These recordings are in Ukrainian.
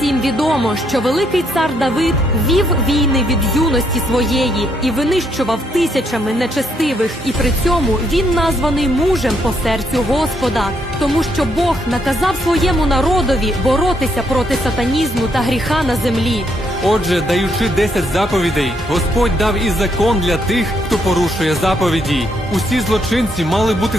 Всім відомо, що великий цар Давид вів війни від юності своєї і винищував тисячами нечестивих, і при цьому він названий мужем по серцю Господа, тому що Бог наказав своєму народові боротися проти сатанізму та гріха на землі. Отже, даючи 10 заповідей, Господь дав і закон для тих, хто порушує заповіді. Усі злочинці мали бути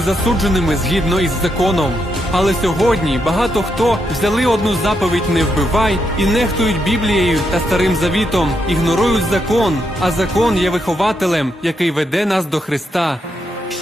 засудженими згідно із законом. Але сьогодні багато хто взяли одну заповідь не вбивай і нехтують Біблією та старим завітом, ігнорують закон, а закон є вихователем, який веде нас до Христа.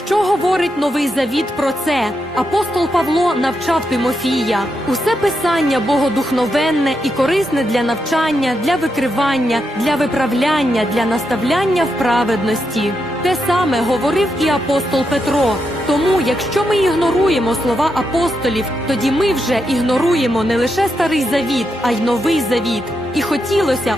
Що говорить новий завіт про це? Апостол Павло навчав Тимофія. Усе писання богодухновенне і корисне для навчання, для викривання, для виправляння, для наставляння в праведності. Те саме говорив і апостол Петро. Тому, якщо ми ігноруємо слова апостолів, тоді ми вже ігноруємо не лише старий завіт, а й новий завіт. І хотілося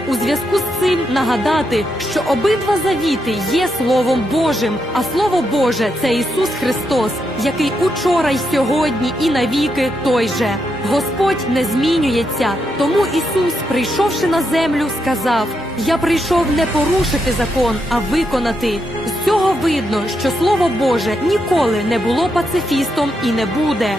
у зв'язку з цим нагадати, що обидва завіти є Словом Божим, а Слово Боже це Ісус Христос, який учора й сьогодні і навіки той же. Господь не змінюється, тому Ісус, прийшовши на землю, сказав: Я прийшов не порушити закон, а виконати. З цього видно, що Слово Боже ніколи не було пацифістом і не буде.